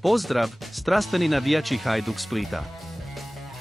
Pozdrav, strastveni navijači Hajduk Splita.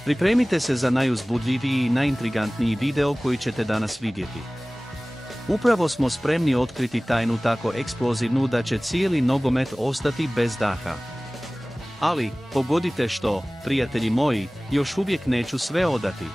Pripremite se za najuzbudljiviji i najintrigantniji video koji ćete danas vidjeti. Upravo smo spremni otkriti tajnu tako eksplozivnu da će cijeli nogomet ostati bez daha. Ali, pogodite što, prijatelji moji, još uvijek neću sve odati.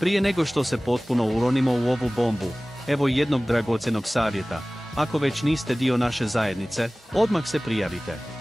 Prije nego što se potpuno uronimo u ovu bombu, evo jednog dragocjenog savjeta, ako već niste dio naše zajednice, odmah se prijavite.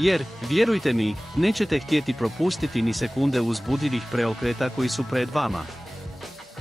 Jer, vjerujte mi, nećete htjeti propustiti ni sekunde uzbudljivih preokreta koji su pred vama.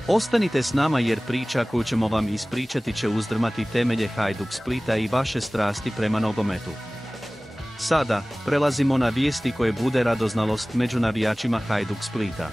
Ostanite s nama jer priča koju ćemo vam ispričati će uzdrmati temelje Hajduk Splita i vaše strasti prema nogometu. Sada, prelazimo na vijesti koje bude radoznalost među navijačima Hajduk Splita.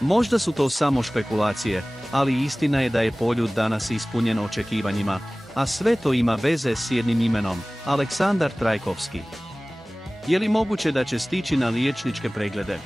Možda su to samo špekulacije, ali istina je da je poljud danas ispunjen očekivanjima, a sve to ima veze s jednim imenom, Aleksandar Trajkovski. Je li moguće da će stići na liječničke preglede?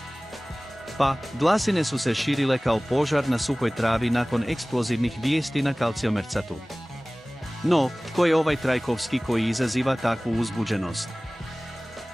Pa, glasine su se širile kao požar na suhoj travi nakon eksplozivnih vijesti na kalciomercatu. No, tko je ovaj Trajkovski koji izaziva takvu uzbuđenost?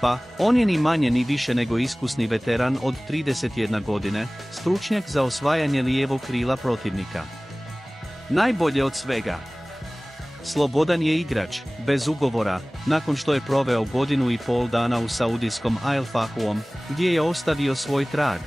Pa, on je ni manje ni više nego iskusni veteran od 31 godine, stručnjak za osvajanje lijevog krila protivnika. Najbolje od svega. Slobodan je igrač, bez ugovora, nakon što je proveo godinu i pol dana u saudijskom Al Fahuom, gdje je ostavio svoj trag.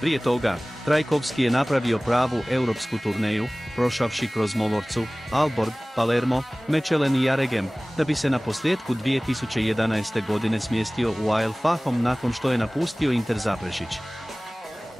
Prije toga, Trajkovski je napravio pravu europsku turneju, prošavši kroz Molorcu, Alborg, Palermo, Mechelen i Jaregem, da bi se na posljedku 2011. godine smjestio u Al Fahom nakon što je napustio Inter Zaprešić.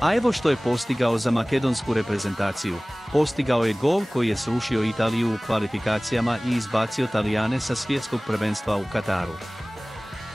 A evo što je postigao za makedonsku reprezentaciju. Postigao je gol koji je srušio Italiju u kvalifikacijama i izbacio Talijane sa svjetskog prvenstva u Kataru.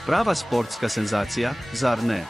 Prava sportska senzacija, zar ne?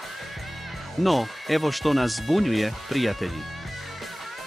No, evo što nas zbunjuje, prijatelji.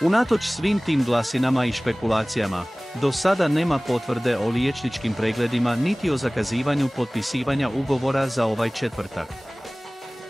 Unatoč svim tim glasinama i špekulacijama, do sada nema potvrde o liječničkim pregledima niti o zakazivanju potpisivanja ugovora za ovaj četvrtak.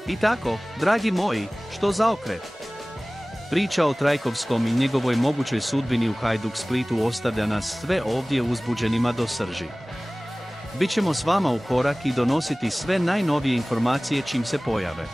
I tako, dragi moji, što zaokret? Priča o Trajkovskom i njegovoj mogućoj sudbini u Hajduk Splitu ostavlja nas sve ovdje uzbuđenima do srži. Bićemo s vama u korak i donositi sve najnovije informacije čim se pojave.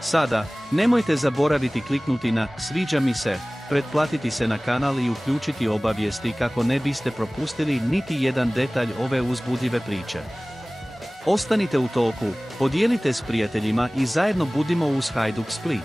Sada, nemojte zaboraviti kliknuti na sviđa mi se, pretplatiti se na kanal i uključiti obavijesti kako ne biste propustili niti jedan detalj ove uzbudljive priče. Ostanite u toku, podijelite s prijateljima i zajedno budimo uz Hajduk Split.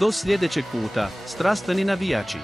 Do sljedećeg puta, strastveni navijači!